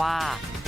ว่า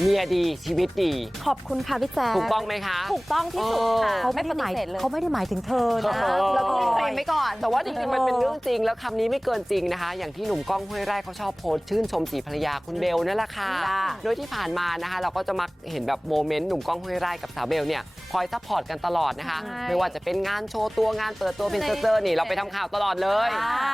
เมียดีชีวิตดี ขอบคุณค่ะพี่แจ๊คถูกต้องไหมคะ ถูกต้องที่สุดค่ะเขาไม่ได้หมายปฏิสธเลยเขาไม่ได้หมายถึงเธอนะเออ เราต้องเคลมไว้ก่อน แต่ว่าจริงๆ มันเป็นเรื่องจริงแล้วคำนี้ไม่เกินจริงนะคะ อย่างที่หนุ่มก้องห้วยไร่เขาชอบโพสต์ชื่นชมสีภรรยาคุณเบลนั่นแหละค่ะ จ้าโดยที่ผ่านมานะคะ เราก็จะมักเห็นแบบโมเมนต์หนุ่มก้องห้วยไร่กับสาวเบลเนี่ยคอยซัพพอร์ตกันตลอดนะคะ ใช่ไม่ว่าจะเป็นงานโชว์ตัวงานเปิดตัวเป็นเซอร์ๆนี่เราไปทำข่าวตลอดเลยอ่า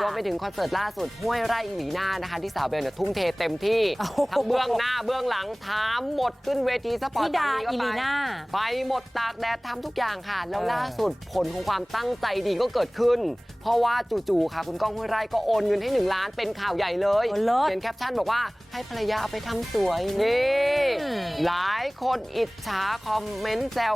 รวมไปถึงคอนเสิร์ตล่าสุดห้วยไร่อีหลีหน้านะคะที่สาวเบลเนี่ยทุ่มเทเต็มที่โอ้โหทั้งเบื้องหน้าเบื้องหลังถามหมดขึ้นเวทีซัพพอร์ตพี่ดาสมีก็อิไปลีน่าไปหมดตากแดดทำทุกอย่างค่ะ แล้วเออล่าสุดผลของความตั้งใจดีก็เกิดขึ้น เพราะว่าจู่ๆค่ะ คุณก้องห้วยไร่ก็โอนเงินให้ 1 ล้านเป็นข่าวใหญ่เลยโอ้เลิศเขียนแคปชั่นบอกว่าให้ภรรยาเอาไปทำสวยนี่อืมหลายคนอิจฉาคอมเมนต์แซว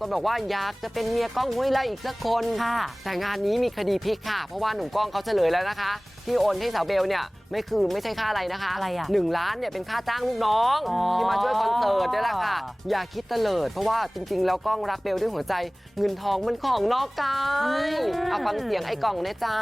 กันบอกว่าอยากจะเป็นเมียก้องห้วยไร่อีกสักคนค่ะแต่งานนี้มีคดีพลิกค่ะ เพราะว่าหนุ่มก้องเขาเฉลยแล้วนะคะ ที่โอนให้สาวเบลเนี่ยไม่คือไม่ใช่ค่าอะไรนะคะอะไรอะหนึ่งล้านเนี่ยเป็นค่าจ้างลูกน้องอ๋อที่มาช่วยคอนเสิร์ตนี่แหละค่ะอย่าคิดเตลิดเพราะว่าจริง ๆ แล้วก้องรักเบลด้วยหัวใจเงินทองมันของนอกกายเอาฟังเสียงไอ้กล่องนะจ้า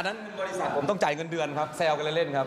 อันนั้นบริษัทผมต้องจ่ายเงินเดือนครับแซลกันเล่นๆครับ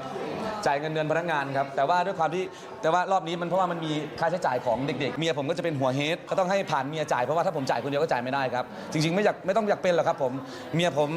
จ่ายเงินเดือนพนักงานครับแต่ว่าด้วยความที่แต่ว่ารอบนี้มันเพราะว่ามันมีค่าใช้จ่ายของเด็กๆเมียผมก็จะเป็นหัวเฮดก็ต้องให้ผ่านเมียจ่ายเพราะว่าถ้าผมจ่ายคนเดียวก็จ่ายไม่ได้ครับจริงๆไม่อยากไม่ต้องอยากเป็นหรอกครับผมเมียผม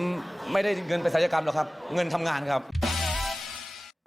ไม่ได้เงินไปศัลยกรรมหรอกครับเงินทำงานครับ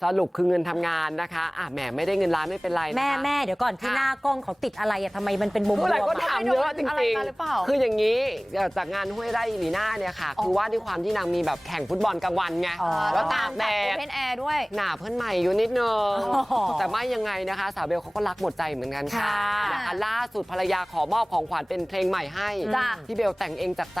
สรุปคือเงินทำงานนะคะอะแหมไม่ได้เงินล้านไม่เป็นไรนะคะ แม่แม่เดี๋ยวก่อนที่ค่ะหน้ากล้องเขาติดอะไรอะทำไมมันเป็นมุมผู้หลายคนอะถามเยอะจอะไรริงมาหรือเปล่า ๆ คืออย่างนี้เอ่อจากงานห้วยไร่ลีน่าเนี่ยค่ะ คือว่าด้วยความที่นางมีแบบแข่งฟุตบอลกลางวันไง อ๋อ แล้วตากแดดเพนแอร์ด้วย หนาเพื่อนใหม่อยู่นิดนึง อ๋อแต่ไม่ยังไงนะคะ สาวเบลเขาก็รักหมดใจเหมือนกันค่ะค่ะนะคะล่าสุดภรรยาขอมอบของขวัญเป็นเพลงใหม่ให้ จ้ะ ที่เบลแต่งเองจากใจ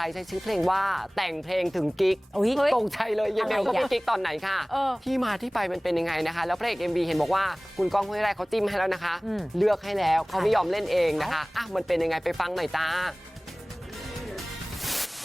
ใช้ชื่อเพลงว่าแต่งเพลงถึงกิ๊กอุ๊ยเฮ้ยตรงใจเลยเยายเบลอะไรก็อะเป็นกิ๊กตอนไหนค่ะ เออ ที่มาที่ไปมันเป็นยังไงนะคะ แล้วพระเอก MV เห็นบอกว่าคุณก้องห้วยไร่เขาจิ้มให้แล้วนะคะอืมเลือกให้แล้วเขาไม่ยอมเล่นเองนะคะอะมันเป็นยังไงไปฟังหน่อยจ้า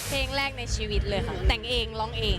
เพลงแรกในชีวิตเลยค่ะ แต่งเองร้องเอง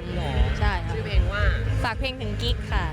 ใช่ค่ะชื่อเพลงว่าฝากเพลงถึงกิ๊กค่ะ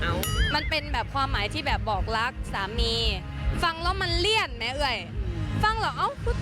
เอามันเป็นแบบความหมายที่แบบบอกรักสามี ฟังแล้วมันเลี่ยนแหมเอ่ยฟังแล้วเอ้าพูด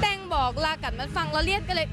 แต่งบอกลากันมันฟังแล้วเลี่ยนก็เลย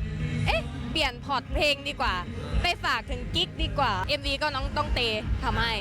เอ๊ะ เปลี่ยนพอร์ตเพลงดีกว่า ไปฝากถึงกิ๊กดีกว่า MV ก็น้องต้องเตทำให้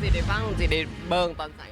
สิได้ฟังสิได้เบิงตอนใส่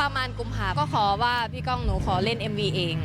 ประมาณกุมภาก็ขอว่าพี่ก้องหนูขอเล่น MV เอง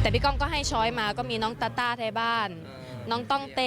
แต่พี่ก้องก็ให้ช้อยมาก็มีน้องตาต้าไทยบ้าน น้องต้องเต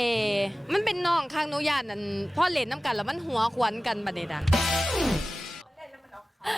มันเป็นน้องข้างหนุยานนั่นพ่อเล่นน้ำกันแล้วมันหัวควันกันบัดนี้นะ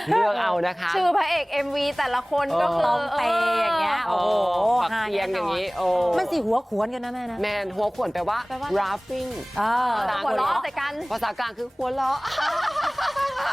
เลือกเอานะคะชื่อพระเอก MV แต่ละคนก็คือต้องเปย์อย่างเงี้ยโอ้โอ้โหปักเตียงอย่างนี้โอ้มันสิหัวขวนกันนะแม่นะแมนหัวขวนแปลว่าแปลว่า laughing เออภาษาหัวเราะใส่กันภาษากลางคือหัวเราะ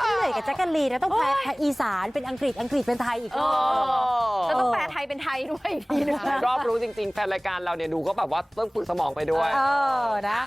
เหนื่อยกับแจ๊กกะลีนนะต้องแปลอีสานเป็นอังกฤษอังกฤษเป็นไทยอีกเออแล้วต้องแปลไทยเป็นไทยด้วยอีกทีนึงรอบรู้จริงๆแฟนรายการเราเนี่ยดูก็แบบว่าต้องฝึกสมองไปด้วยเออนะ